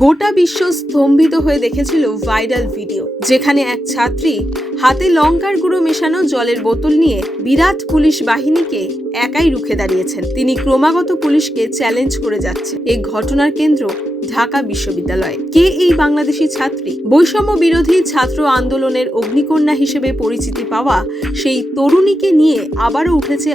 গোটা বিশ্ব স্তম্ভিত হয়ে দেখেছিল ভাইরাল ভিডিও, যেখানে এক ছাত্রী হাতে লঙ্কার গুঁড়ো মেশানো জলের বোতল নিয়ে বিরাট পুলিশ বাহিনীকে একাই রুখে দাঁড়িয়েছেন। তিনি ক্রমাগত পুলিশকে চ্যালেঞ্জ করে যাচ্ছে এই ঘটনার কেন্দ্র ঢাকা বিশ্ববিদ্যালয়। কে এই বাংলাদেশি ছাত্রী? বৈষম্য বিরোধী ছাত্র আন্দোলনের অগ্নিকন্যা হিসেবে পরিচিতি পাওয়া সেই তরুণীকে নিয়ে আবারও উঠেছে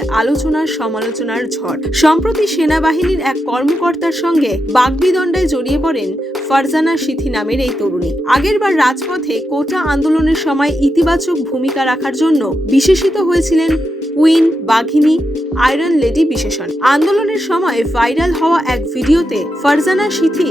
আলোচনার সমালোচনার ঝড়। সম্প্রতি সেনাবাহিনীর এক কর্মকর্তার সঙ্গে বাগবিদণ্ডায় জড়িয়ে পড়েন ফারজানা সিথি নামের এই তরুণী। আগেরবার রাজপথে কোটা আন্দোলনের সময় ইতিবাচক ভূমিকা রাখার জন্য বিশেষিত হয়েছিলেন কুইন বাঘিনী আয়রন লেডি বিশেষণ। আন্দোলনের সময় ভাইরাল হওয়া এক ভিডিওতে ফারজানা সিথি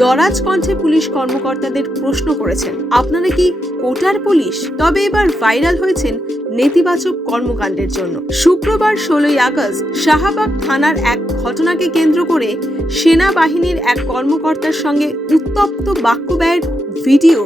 দরাজ কণ্ঠে পুলিশ কর্মকর্তাদের প্রশ্ন করেছেন, আপনারা কি কোটার পুলিশ? তবে এবার ভাইরাল হয়েছেন নেতিবাচক কর্মকাণ্ডের জন্য। শুক্রবার ষোলোই আগস্ট শাহবাগ থানার এক ঘটনাকে কেন্দ্র করে সেনাবাহিনীর এক কর্মকর্তার সঙ্গে উত্তপ্ত বাক্য ব্যয়ের ভিডিও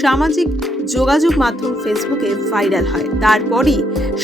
সামাজিক যোগাযোগ মাধ্যম ফেসবুকে ভাইরাল হয়। তারপরই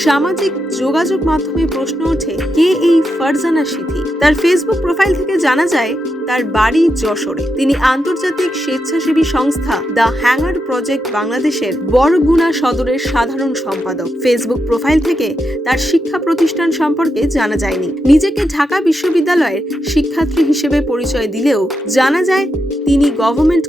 সামাজিক যোগাযোগ মাধ্যমে প্রশ্ন ওঠে, কে এই ফারজানা সিথি তার ফেসবুক প্রোফাইল থেকে জানা যায়, তার বাড়ি যশোরে। তিনি আন্তর্জাতিক স্বেচ্ছাসেবী সংস্থা দ্য হ্যাঙ্গার প্রজেক্ট বাংলাদেশের বড়গুনা সদরের সাধারণ সম্পাদক। ফেসবুক প্রোফাইল থেকে তার শিক্ষা প্রতিষ্ঠান সম্পর্কে জানা যায়নি। নিজেকে ঢাকা বিশ্ববিদ্যালয়ের শিক্ষার্থী হিসেবে পরিচয় দিলেও জানা যায়, তিনি government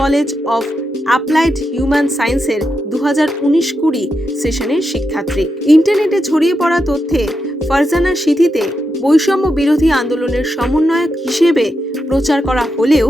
college of applied human সায়েন্সের দু হাজার উনিশ কুড়ি সেশনের শিক্ষার্থী। ইন্টারনেটে ছড়িয়ে পড়া তথ্যে ফারজানা সিথিতে বৈষম্য বিরোধী আন্দোলনের সমন্বয়ক হিসেবে প্রচার করা হলেও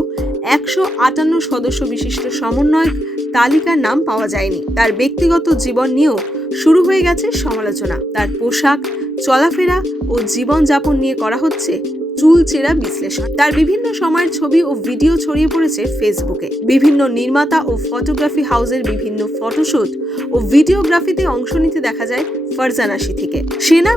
একশো আটান্ন সদস্য বিশিষ্ট সমন্বয়ক তালিকার নাম পাওয়া যায়নি। তার ব্যক্তিগত জীবন নিয়েও শুরু হয়ে গেছে সমালোচনা। তার পোশাক, চলাফেরা ও জীবনযাপন নিয়ে করা হচ্ছে চুলচেরা বিশ্লেষণ। তার বিভিন্ন সময়ের ছবি ও ভিডিও ছড়িয়ে পড়েছে ফেসবুকে। বিভিন্ন নির্মাতা ও ফটোগ্রাফি হাউসের বিভিন্ন ফটোশুট ও ভিডিওগ্রাফিতে অংশ নিতে দেখা যায় ফারজানা সিথিকে সেনা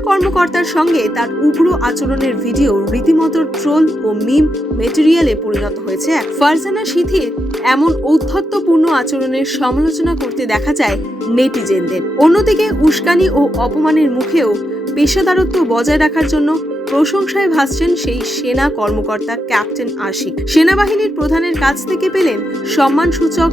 কর্মকর্তার সঙ্গে তার উগ্র আচরণের ভিডিও রীতিমতো ট্রোল ও মিম মেটেরিয়ালে পরিণত হয়েছে। ফারজানা সিথির এমন ঔদ্ধত্যপূর্ণ আচরণের সমালোচনা করতে দেখা যায় নেটিজেনদের। অন্যদিকে উস্কানি ও অপমানের মুখেও পেশাদারত্ব বজায় রাখার জন্য প্রশংসায় ভাসছেন সেই সেনা কর্মকর্তা ক্যাপ্টেন আশিক। সেনাবাহিনীর প্রধানের কাছ থেকে পেলেন সম্মানসূচক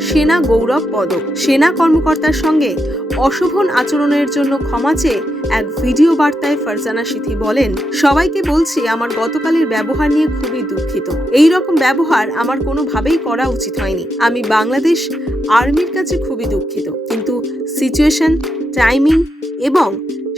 সেনা গৌরব পদক। সেনা কর্মকর্তার সঙ্গে অশোভন আচরণের জন্য ক্ষমা চেয়ে এক ভিডিও বার্তায় ফারজানা সিথি বলেন, সবাইকে বলছি আমার গতকালের ব্যবহার নিয়ে খুবই দুঃখিত। এই রকম ব্যবহার আমার কোনোভাবেই করা উচিত হয়নি। আমি বাংলাদেশ আর্মির কাছে খুবই দুঃখিত। কিন্তু সিচুয়েশন, টাইমিং এবং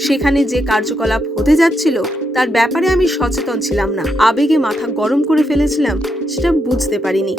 সেখানে যে কার্যকলাপ হতে যাচ্ছিল, তার ব্যাপারে আমি সচেতন ছিলাম না। আবেগে মাথা গরম করে ফেলেছিলাম, সেটা বুঝতে পারিনি।